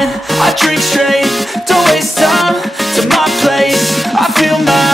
I drink straight. Don't waste time. To my place. I feel my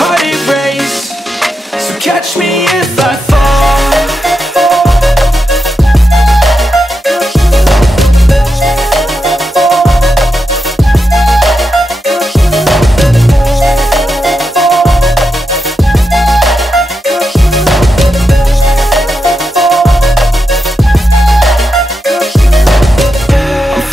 heart erase. So catch me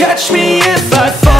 catch me if I fall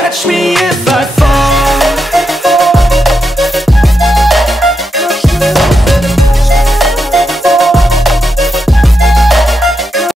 catch me